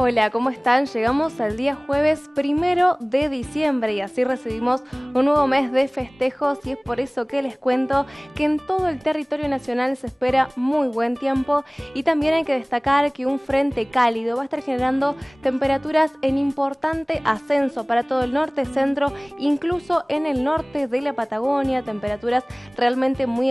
Hola, ¿cómo están? Llegamos al día jueves primero de diciembre y así recibimos un nuevo mes de festejos y es por eso que les cuento que en todo el territorio nacional se espera muy buen tiempo y también hay que destacar que un frente cálido va a estar generando temperaturas en importante ascenso para todo el norte, centro, incluso en el norte de la Patagonia, temperaturas realmente muy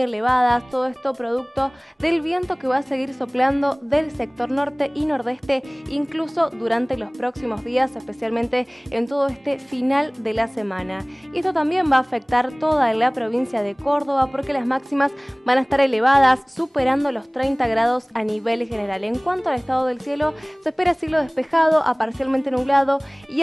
elevadas, todo esto producto del viento que va a seguir soplando del sector norte y nordeste, incluso durante los próximos días, especialmente en todo este final de la semana. Y esto también va a afectar toda la provincia de Córdoba porque las máximas van a estar elevadas, superando los 30 grados a nivel general. En cuanto al estado del cielo, se espera cielo despejado a parcialmente nublado y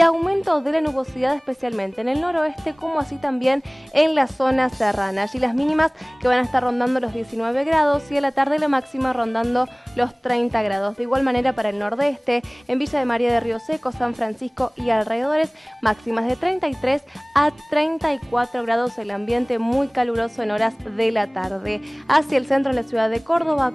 aumento de la nubosidad especialmente en el noroeste como así también en la zona serrana. Allí las mínimas que van a estar rondando los 19 grados y a la tarde la máxima rondando los 30 grados. De igual manera para el nordeste, en Villa de María de Río Seco, San Francisco y alrededores, máximas de 33 a 34 grados, el ambiente muy caluroso en horas de la tarde. Hacia el centro de la ciudad de Córdoba,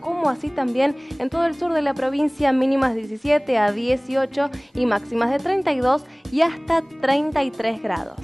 como así también en todo el sur de la provincia, mínimas 17 a 18 y máximas de 32 y hasta 33 grados.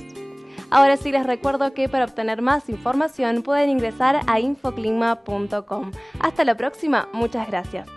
Ahora sí les recuerdo que para obtener más información pueden ingresar a infoclima.com. Hasta la próxima, muchas gracias.